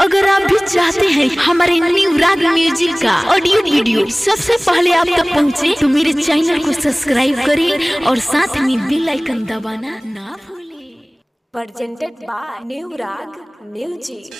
अगर आप भी चाहते हैं हमारे न्यू राग म्यूज़िक का ऑडियो वीडियो सबसे पहले आप तक पहुँचे, तो मेरे चैनल को सब्सक्राइब करें और साथ में बेल आइकन दबाना ना भूलें presented by new Raag Music.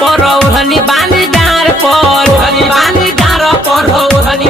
पर बानी डार पर बानी डार पर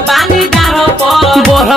बानी डार पर बोर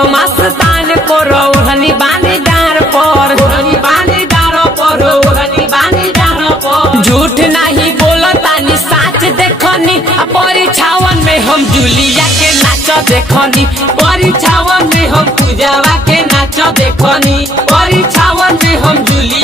पर बानी डार पर बानी डार पर बानी डार पर झूठ नहीं बोलतानी साच देखनी, आ परीक्षावन में हम जूलिया के नाच देखनी। परीक्षावन में हम पूजावा के नाच देखनी। परीक्षावन में हम जूलिया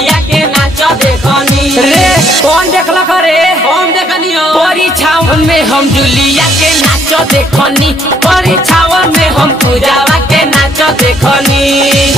रे। कौन देखला करे कौन देखनी हो परीक्षावन में हम जुलिया के नाच देखनी। परीक्षावन में हम पूजावा के नाच देखनी।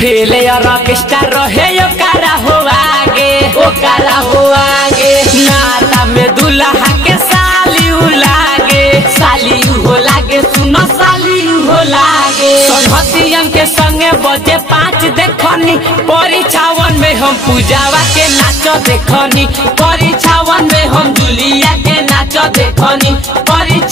फेले ऑर्केस्ट्रा रहे यो कारा हो आगे ओ कारा हो आगे नाता में दुल्हा के साली उ लागे साली हो लागे सुनो साली हो लागे संगतियन के संगे बजे पाँच देखनी परीक्षावन में हम पूजावा के नाच देखनी परीक्षावन में हम जुलिया के नाच देखनी परीक्षावन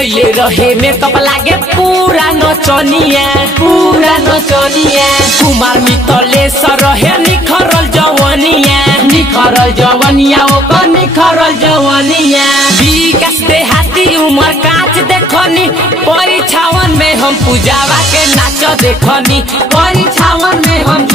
कोइले रहे मेकअप लागे पूरा नचनिया पूरा नचनिया कुमार मितलेश रहे निखरल जवनिया निखरल जवनिया ओकर निखरल जवनिया। विकास देहाती उमर काच देखनी परीक्षावन में हम पूजावा के नाच देखनी परीक्षावन में हम